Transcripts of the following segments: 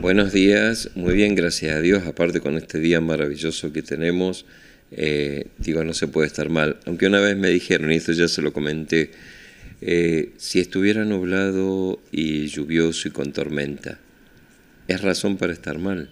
Buenos días, muy bien, gracias a Dios. Aparte con este día maravilloso que tenemos, eh, digo, no se puede estar mal. Aunque una vez me dijeron, y esto ya se lo comenté, eh, si estuviera nublado y lluvioso y con tormenta, es razón para estar mal.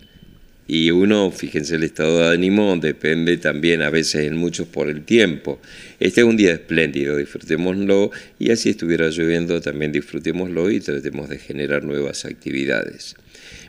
Y uno, fíjense, el estado de ánimo depende también a veces en muchos por el tiempo. Este es un día espléndido, disfrutémoslo y así estuviera lloviendo también disfrutémoslo y tratemos de generar nuevas actividades.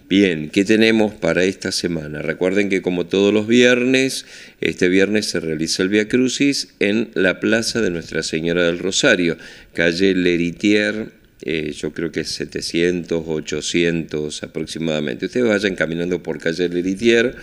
Bien, ¿qué tenemos para esta semana? Recuerden que como todos los viernes, este viernes se realiza el Via Crucis en la Plaza de Nuestra Señora del Rosario, calle Leritier, eh, yo creo que es 700, 800 aproximadamente. Ustedes vayan caminando por calle Leritier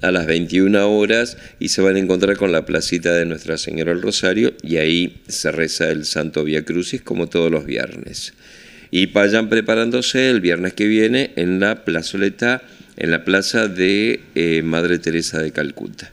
a las 21 horas y se van a encontrar con la placita de Nuestra Señora del Rosario y ahí se reza el Santo Via Crucis como todos los viernes y vayan preparándose el viernes que viene en la plazoleta, en la plaza de eh, Madre Teresa de Calcuta.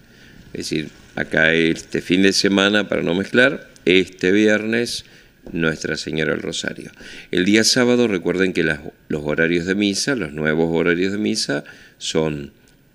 Es decir, acá este fin de semana, para no mezclar, este viernes Nuestra Señora del Rosario. El día sábado recuerden que los horarios de misa, los nuevos horarios de misa, son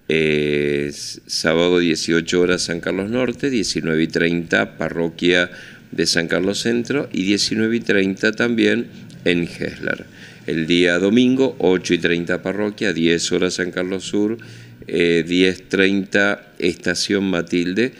eh, sábado 18 horas San Carlos Norte, 19 y 30 parroquia de San Carlos Centro y 19 y 30 también en Hesler. El día domingo, 8 y 30 parroquia, 10 horas San Carlos Sur, eh, 10.30 Estación Matilde,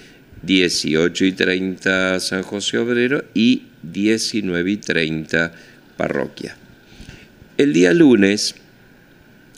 18 y 30 San José Obrero y 19 y 30 parroquia. El día lunes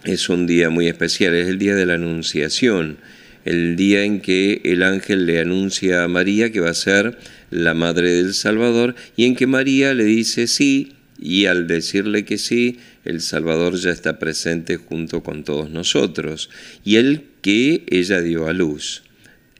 es un día muy especial, es el día de la Anunciación, el día en que el ángel le anuncia a María que va a ser la Madre del Salvador y en que María le dice sí, y al decirle que sí, el Salvador ya está presente junto con todos nosotros, y el que ella dio a luz.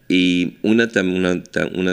Y una,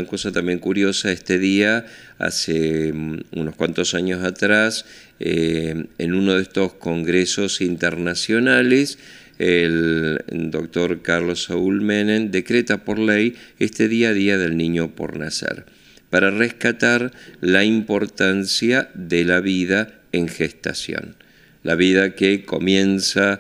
cosa también curiosa, este día, hace mm, unos cuantos años atrás, eh, en uno de estos congresos internacionales, el doctor Carlos Saúl Menem decreta por ley este día, Día del Niño por Nacer para rescatar la importancia de la vida en gestación. La vida que comienza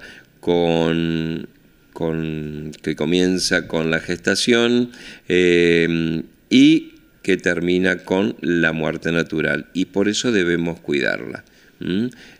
con, que comienza con la gestación eh, y que termina con la muerte natural. Y por eso debemos cuidarla.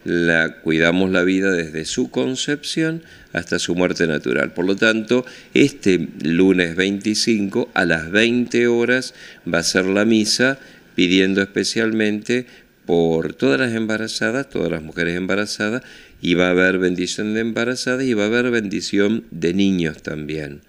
La, cuidamos la vida desde su concepción hasta su muerte natural. Por lo tanto, este lunes 25 a las 20 horas va a ser la misa pidiendo especialmente por todas las embarazadas, todas las mujeres embarazadas, y va a haber bendición de embarazadas y va a haber bendición de niños también,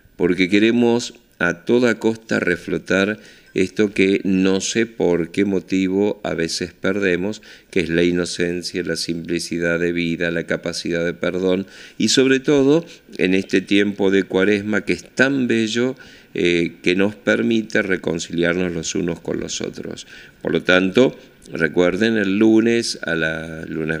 porque queremos a toda costa reflotar esto que no sé por qué motivo a veces perdemos, que es la inocencia, la simplicidad de vida, la capacidad de perdón y sobre todo en este tiempo de cuaresma que es tan bello eh, que nos permite reconciliarnos los unos con los otros. Por lo tanto, recuerden el lunes a la lunes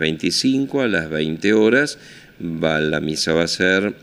25 a las 20 horas va, la misa va a ser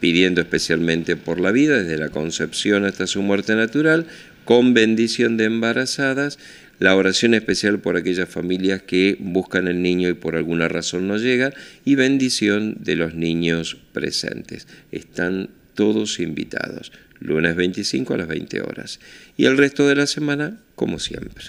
pidiendo especialmente por la vida, desde la concepción hasta su muerte natural, con bendición de embarazadas, la oración especial por aquellas familias que buscan el niño y por alguna razón no llega, y bendición de los niños presentes. Están todos invitados, lunes 25 a las 20 horas. Y el resto de la semana, como siempre.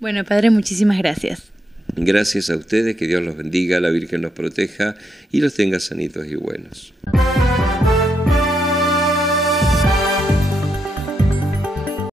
Bueno, Padre, muchísimas gracias. Gracias a ustedes, que Dios los bendiga, la Virgen los proteja y los tenga sanitos y buenos.